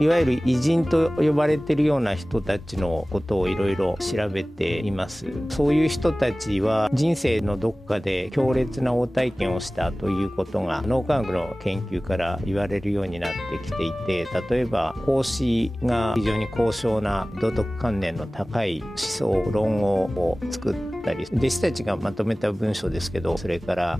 いわゆる偉人と呼ばれてるような人たちのことをいろいろ調べています。そういう人たちは人生のどっかで強烈な応体験をしたということが脳科学の研究から言われるようになってきていて例えば孔子が非常に高尚な道徳観念の高い思想論語を作ったり弟子たちがまとめた文章ですけどそれから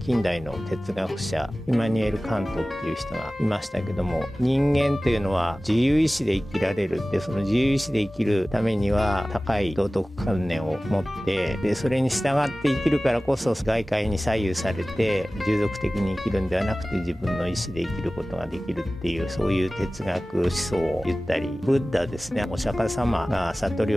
近代の哲学者イマニュエル・カントっていう人がいましたけども人間というのは自由意志で生きられるでその自由意志で生きるためには高い道徳観念を持ってでそれに従って生きるからこそ外界に左右されて従属的に生きるんではなくて自分の意志で生きることができるっていうそういう哲学思想を言ったりブッダですねお釈迦様が悟り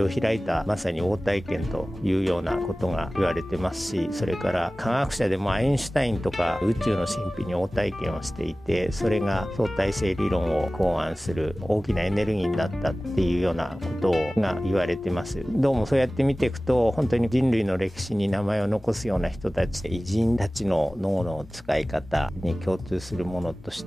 を開いたまさに応体験というようなことが言われてますしそれから科学者でもアインシュタインとか宇宙の神秘に応体験をしていてそれが相対性理論を考案する大きなエネルギーになったっていうようなことが言われてます。どうもそうやって見ていくと本当に人類の歴史に名前を残すような人たち偉人たちの脳の使い方に共通するものとし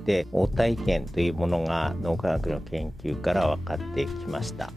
て応体験というものが脳科学の研究から分かってきました。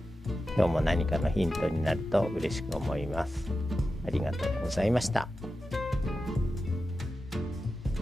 今日も何かのヒントになると嬉しく思います。ありがとうございました。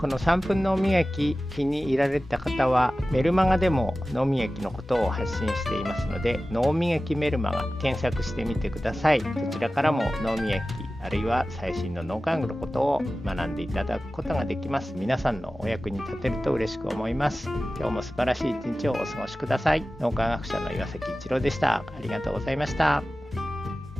この3分脳みやき気に入られた方はメルマガでも脳みやきのことを発信していますので脳みやきメルマガ検索してみてください。どちらからも脳みやきあるいは最新の脳科学のことを学んでいただくことができます。皆さんのお役に立てると嬉しく思います。今日も素晴らしい一日をお過ごしください。脳科学者の岩崎一郎でした。ありがとうございました。